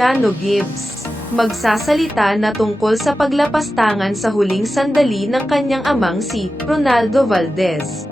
Giano Gibbs. Magsasalita na tungkol sa paglapastangan sa huling sandali ng kanyang amang si Ronaldo Valdez.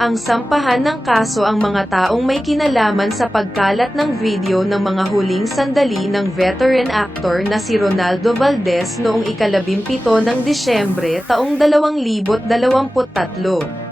Ang sampahan ng kaso ang mga taong may kinalaman sa pagkalat ng video ng mga huling sandali ng veteran actor na si Ronaldo Valdez noong ikalabimpito ng Disyembre taong 2023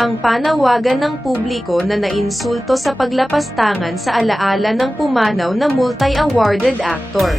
ang panawagan ng publiko na nainsulto sa paglapastangan sa alaala ng pumanaw na multi-awarded actor.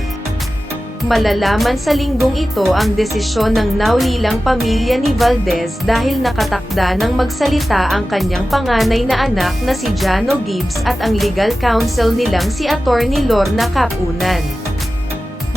Malalaman sa linggong ito ang desisyon ng naulilang pamilya ni Valdez dahil nakatakda ng magsalita ang kanyang panganay na anak na si Jano Gibbs at ang legal counsel nilang si Attorney Lorna Capunan.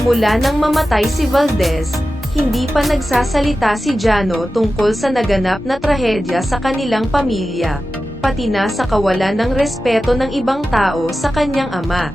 Mula nang mamatay si Valdez, hindi pa nagsasalita si Jano tungkol sa naganap na trahedya sa kanilang pamilya, pati na sa kawalan ng respeto ng ibang tao sa kanyang ama.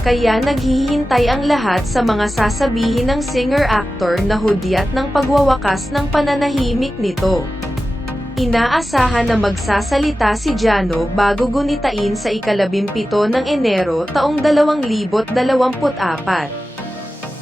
Kaya naghihintay ang lahat sa mga sasabihin ng singer-actor na hudyat ng pagwawakas ng pananahimik nito. Inaasahan na magsasalita si Jano bago gunitain sa ikalabimpito ng Enero taong 2024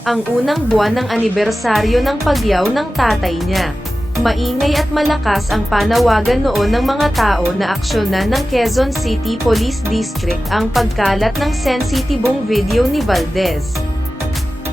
ang unang buwan ng anibersaryo ng pagyaw ng tatay niya. Maingay at malakas ang panawagan noon ng mga tao na aksyonan ng Quezon City Police District ang pagkalat ng sensitibong video ni Valdez.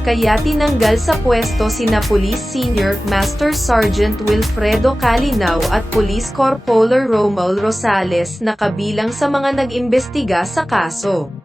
Kaya tinanggal sa pwesto sina Police Senior Master Sergeant Wilfredo Calinaw at Police Corporal Romel Rosales na kabilang sa mga nag-imbestiga sa kaso.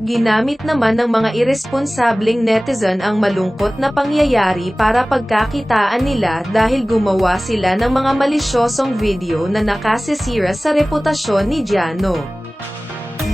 Ginamit naman ng mga irresponsableng netizen ang malungkot na pangyayari para pagkakitaan nila dahil gumawa sila ng mga malisyosong video na nakasisira sa reputasyon ni Giano.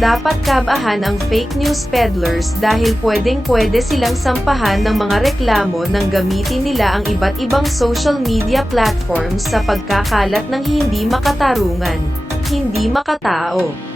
Dapat kabahan ang fake news peddlers dahil pwedeng-pwede silang sampahan ng mga reklamo nang gamitin nila ang iba't ibang social media platforms sa pagkakalat ng hindi makatarungan, hindi makatao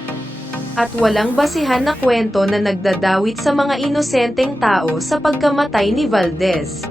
at walang basihan na kwento na nagdadawit sa mga inosenteng tao sa pagkamatay ni Valdez.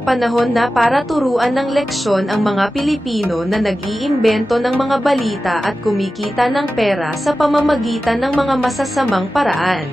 Panahon na para turuan ng leksyon ang mga Pilipino na nag-iimbento ng mga balita at kumikita ng pera sa pamamagitan ng mga masasamang paraan.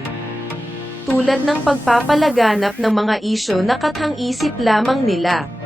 Tulad ng pagpapalaganap ng mga isyo na kathang isip lamang nila.